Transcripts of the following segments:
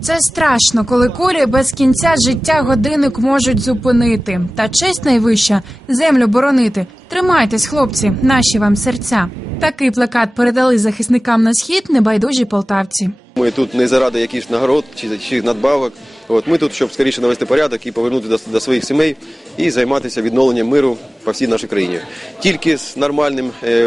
Це страшно, коли кулі без кінця життя годинник можуть зупинити. Та честь найвища землю боронити. Тримайтесь, хлопці, наші вам серця. Такий плакат передали захисникам на схід небайдужі полтавці. Ми тут не заради якихось нагород чи, чи надбавок. От ми тут, щоб скоріше навести порядок і повернути до, до своїх сімей і займатися відновленням миру по всій нашій країні. Тільки з нормальним е,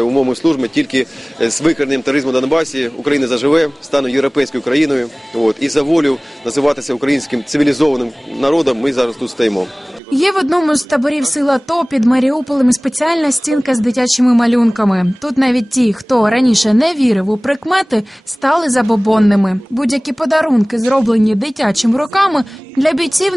умовами служби, тільки е, з викоренням тероризму Донбасі Україна заживе, стане європейською країною. От і за волю називатися українським цивілізованим народом. Ми зараз тут стоїмо. Є в одному з таборів сил АТО під Маріуполем спеціальна стінка з дитячими малюнками. Тут навіть ті, хто раніше не вірив у прикмети, стали забобонними. Будь-які подарунки, зроблені дитячими руками, для бійців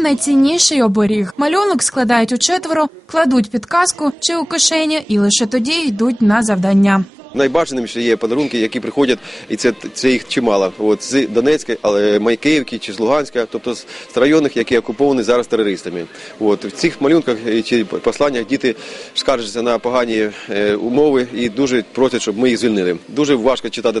найцінніший оберіг. Малюнок складають у четверо, кладуть під каску чи у кишені, і лише тоді йдуть на завдання. Найбажаним ще є подарунки, які приходять, і це, це їх чимало. От з Донецька, але Майкеївки чи з Луганська, тобто з, районів, які окуповані зараз терористами. От в цих малюнках е, чи посланнях діти скаржаться на погані е, умови і дуже просять, щоб ми їх звільнили. Дуже важко читати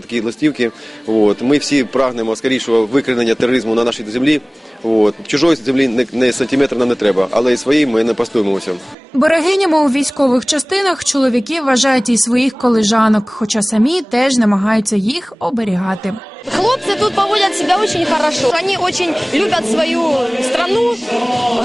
такі листівки. От ми всі прагнемо скорішого викоренення тероризму на нашій землі. От чужої землі не, не сантиметр нам не треба, але і своїй ми не постуємося. Берегинями у військових частинах чоловіки вважають і своїх колежанок, хоча самі теж намагаються їх оберігати. Хлопцы тут поводят себя очень хорошо. Они очень любят свою страну,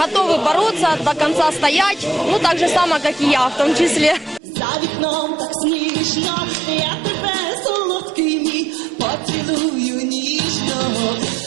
готовы бороться, до конца стоять. Ну, так же само, как и я в том числе. За вікном так смішно, я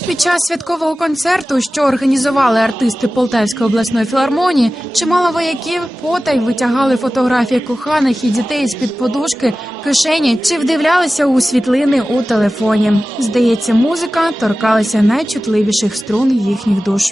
Під час святкового концерту, що організували артисти Полтавської обласної філармонії, чимало вояків потай витягали фотографії коханих і дітей з під подушки, кишені чи вдивлялися у світлини у телефоні. Здається, музика торкалася найчутливіших струн їхніх душ.